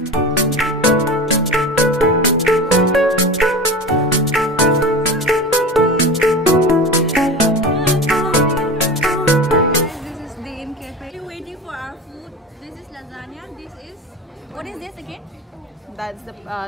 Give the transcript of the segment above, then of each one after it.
This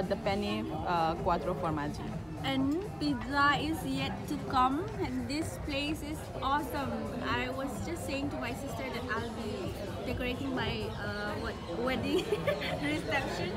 the uh, penne uh, quattro formaggi. And pizza is yet to come. And this place is awesome. I was just saying to my sister that I'll be decorating my uh, what wedding reception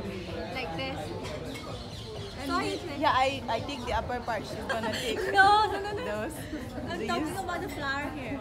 like this. Yeah, I, I take the upper part. She's gonna take no, no, no, no. those. I'm these. talking about the flower here.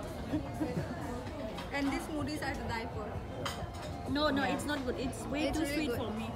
and these smoothies are to die for. No, no, it's not good. It's way It's too really sweet good. for me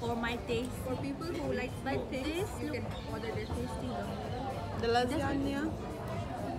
For my taste. For people who like But sweet this things, you look- can order this. Tasty though. The lasagna.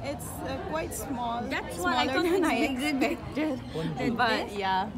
It's uh, quite small. That's what I smaller thought than it's I bigger than- expected. than But this. yeah,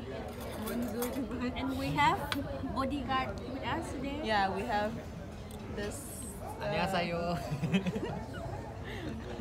And we have bodyguard with us today. yeah, we have this. uh, 안녕하세요.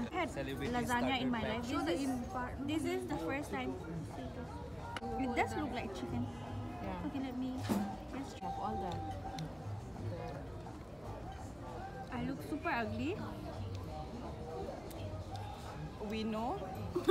I had Celebrity lasagna in starter my pack. life. Show This the is, in part. this is the first time. It does look like chicken. Yeah. Okay, let me try. Have all. I look super ugly. We know.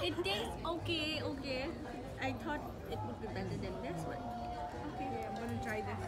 It tastes okay, okay. I thought it would be better than this one. Okay, I'm gonna try this.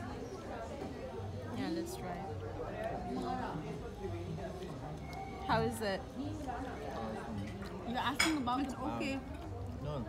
Yeah, let's try. it. How is it? You're asking about it. Okay. Um, no.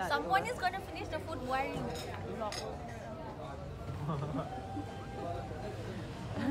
That Someone is gonna finish the food while you vlog.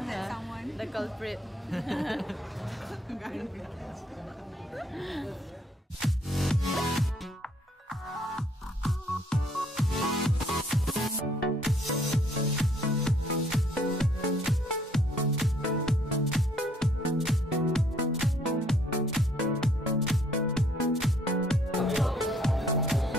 Yeah, Someone. the culprit.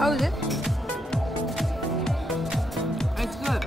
How is it? It's good.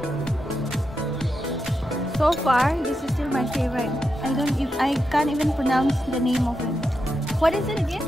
So far, this is still my favorite. I don't. ev- I can't even pronounce the name of it. What is it again?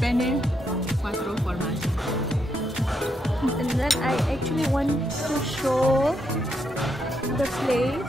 Penne quattro formaggi. And then I actually want to show the place.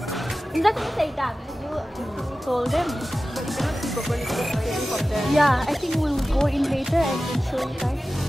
Is that what that? You told them. But you cannot see properly because it's taken. Yeah, I think we'll go in later and show you guys.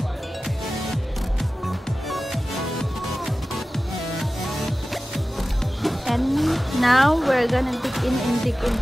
And now we're gonna dig in and dig in.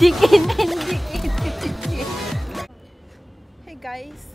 dig in and dig in. Hey guys,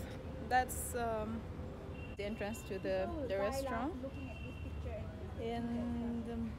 that's um, the entrance to the, the restaurant. Looking at this picture. And um,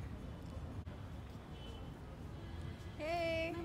Hey,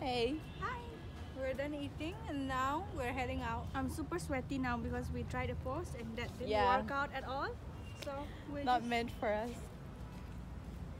hey, Hi. we're done eating and now we're heading out. I'm super sweaty now because we tried a post and that didn't Yeah. work out at all. So not just- meant for us.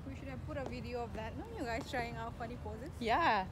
We should have put a video of that. No, you guys trying out funny poses. Yeah.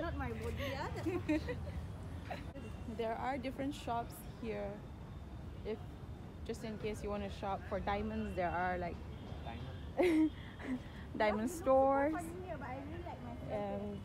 Not my body, yeah. There are different shops here. If just in case you want to shop for diamonds, there are like diamond stores. And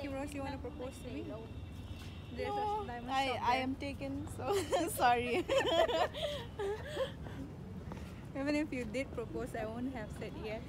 Kim Rose, you want to propose to me? There's no, a oh, diamond I I am taken, so sorry. Even if you did propose, I wouldn't have said yes.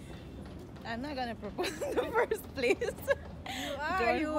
I'm not gonna propose in the first place. You are, Don't you hope.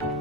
We're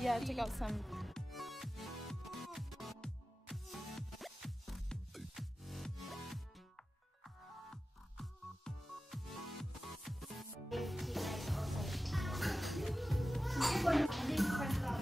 out yeah, check out some.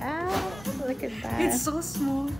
Ah, look at that. It's so small.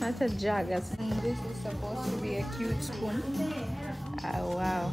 That's a jug. This is supposed to be a cute spoon. oh wow.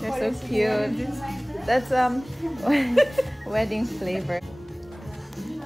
They're so cute. That's um wedding flavor.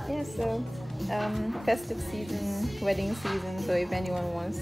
Yeah, so um, festive season, wedding season. So if anyone wants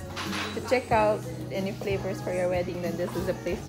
to check out any flavors for your wedding, then this is the place.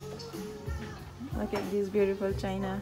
Look at this beautiful china.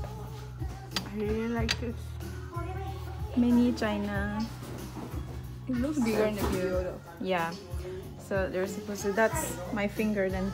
I really like this. Mini china. It looks bigger in the video though. Yeah. So they're supposed to. That's my finger. Then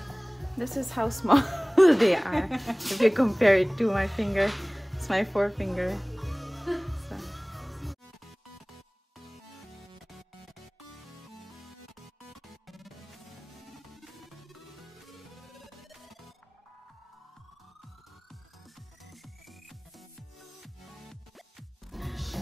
this is how small they are. if you compare it to my finger, it's my forefinger. So.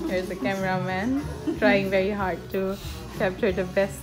Here's the cameraman trying very hard to capture the best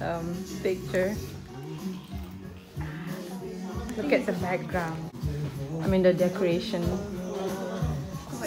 um, picture. Look at the background. I mean the decoration.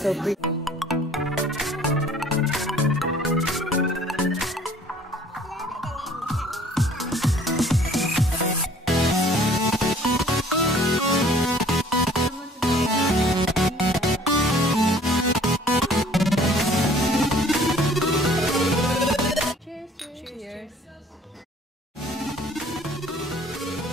So pretty.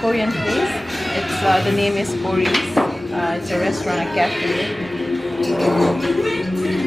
Korean place. It's uh, the name is Boris. Uh, it's a restaurant, a cafe.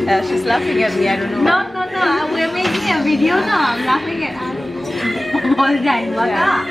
Uh, she's laughing at me. I don't know. No, no, no. We're making a video now. I'm laughing at us. All right, Yeah.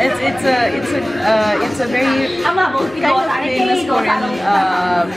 It's it's a it's a uh, it's a very I'm about to go kind of famous Korean um,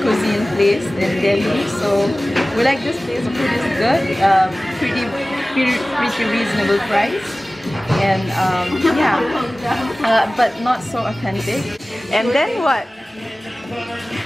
cuisine place in Delhi. So we like this place. The food is good. Um, pretty pretty reasonable price. And um, yeah, uh, but not so authentic. And then what?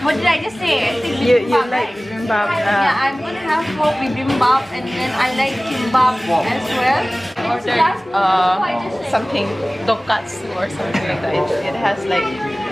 What did I just say? I think You you like right? bibimbap? Yeah, Uh, I'm gonna have pork bibimbap and then I like kimbap as well. And ordered last one, what I uh, something donkatsu or something like that. It, it has like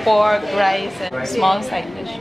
pork, rice, and small side dish.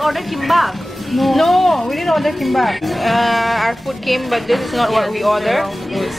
Order kimbap? No, we didn't order kimbap. Uh, our food came, but this is not what we ordered.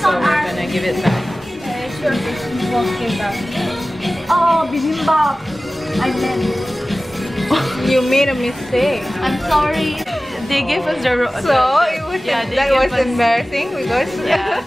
So we're gonna give it back. Oh, bibimbap. I meant. You made a mistake. I'm sorry. They gave us the ro- So it was Yeah, that was us- embarrassing because yeah.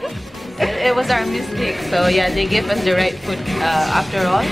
It, it was our mistake. So yeah, they gave us the right food uh, after all.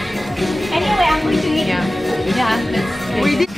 Anyway, I'm going to eat. Yeah. Yeah. That's, we did.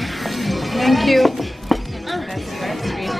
Thank you. that's your screen.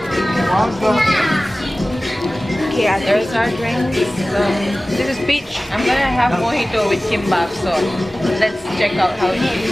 Okay, I There's our drinks. Um, This is peach. I'm gonna have mojito with kimbap. So let's check out how it is.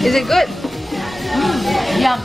Is it good? Yum.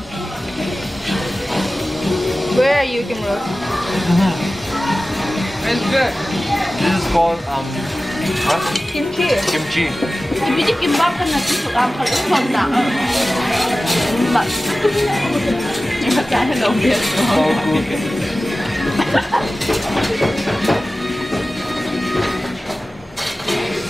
Where are you, Kim Rose? It's good. This is called um what? Kimchi. kimchi. Ibigay kimbap ka na dito. Ang kalungkot na. Kimbap. Kind of obvious. So good.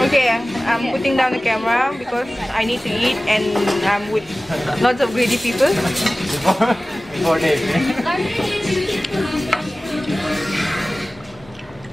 Okay, I'm putting down the camera because I need to eat and I'm with lots of greedy people. Before before they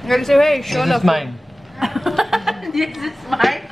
Let's say, hey, show This is mine. This is my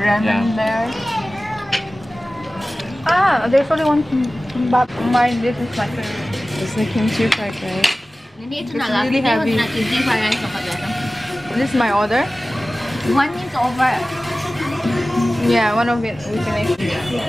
Ramen Yeah. Ah, there's only one kim- kimbap. Mine, this is my favorite. It's the kimchi fried rice. Nini, ito It's na lang. really Hindi ko heavy. na kimchi fried rice. This is my order. One is over. Yeah, one of it we finished.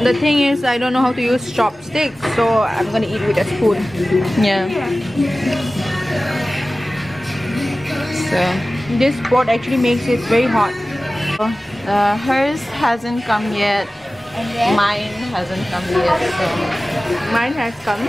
The thing is, I don't know how to use chopsticks, so I'm gonna eat with a spoon. Yeah. So This pot actually makes it very hot. uh, hers hasn't come yet. Mine hasn't come yet. So Mine has come.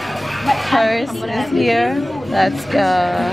hers is here. That's uh,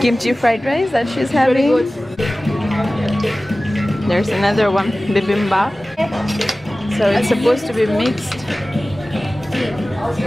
kimchi fried rice that she's having. There's another one, bibimbap. So it's supposed to be mixed.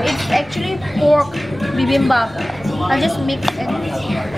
it's actually pork bibimbap. I just mix it.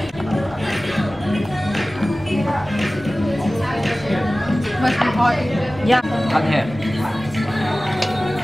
Yeah. Cut hair.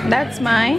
That's mine.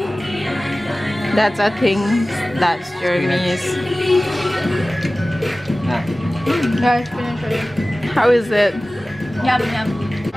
That's a thing. That's Jeremy's. Yeah. Guys, finish already. How is it? Yum yum.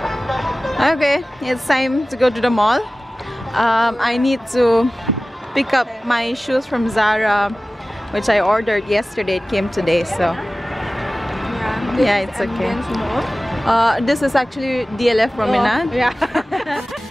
Okay, it's time to go to the mall. Um, I need to pick up my shoes from Zara, which I ordered yesterday. It came today, so Yeah. yeah, it's okay. Uh, this is actually DLF Promenade. Yeah.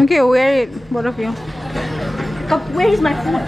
Okay, wear it, both of you. Where is my food?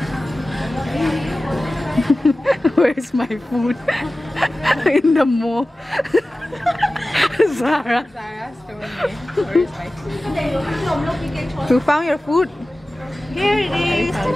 Where's my food? In the mall. Zara. Zara Where is my food? You found your food? Here it is. Say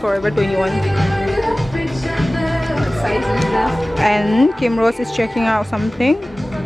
Forever 21. And Kim Rose is checking out something.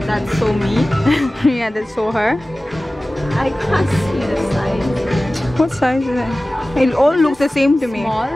That's so me. yeah, that's so her. I can't see the size. What size is it? It all looks the same to me. Small,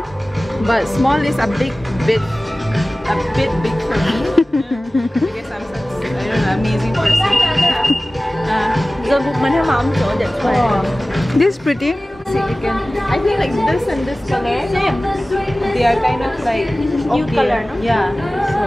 but small is a big bit, a bit big for me. The book man mom so that's why. Oh, this is pretty. See, you can. I think like this and this color. Same. They are kind of like new okay. color, no? Yeah. So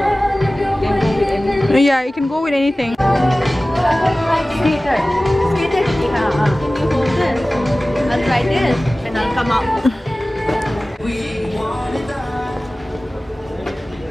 can go with anything. Yeah, you can go with anything. Skater. Skater. Yeah. Can you hold this? I'll try this and I'll come out.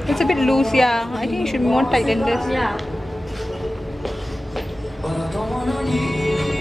It's a bit loose, yeah. I think it should be more tight than this. Yeah.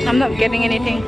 I'm not getting anything.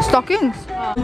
Stockings. No,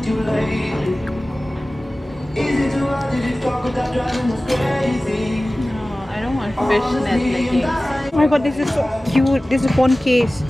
I don't want fishnet leggings. Oh my god, this is so cute. This is a phone case.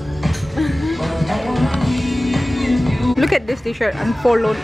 Look at this t-shirt, unfollowed.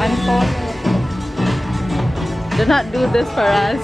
Unfold. Do not do this for us.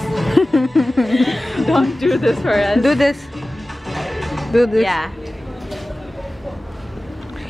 don't do this for us. Do this. Do this. Yeah.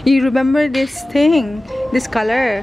You remember this thing, this color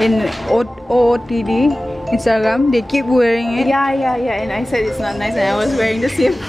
in O- OOTD Instagram? They keep wearing it. Yeah, yeah, yeah. And I said it's not nice, and I was wearing the same.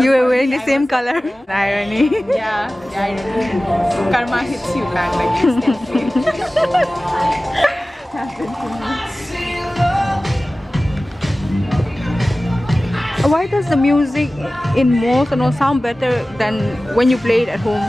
You were wearing the same color. Irony. yeah, yeah. I- Karma hits you back like instantly. Why does the music in malls you know, sound better than when you play it at home?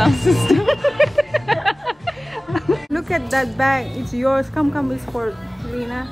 Sound system. Look at that bag. It's yours. Come, come. It's for Lena.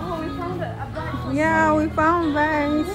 Oh, we found a, a bag. Yeah, we found bags.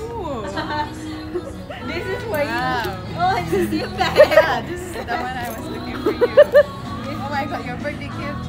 This is where Wow. you. Oh, this is your bag. yeah, this is the one I was looking for you. Oh my god, your birthday gift.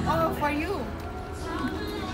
oh, for you.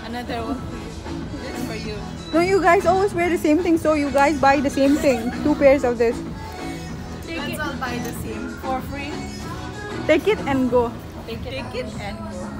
Another one. This for you. No, you guys always wear the same thing, so you guys buy the same thing. Two pairs of this. Let's all buy the same for free. Take it and go. Take it, Take it and go.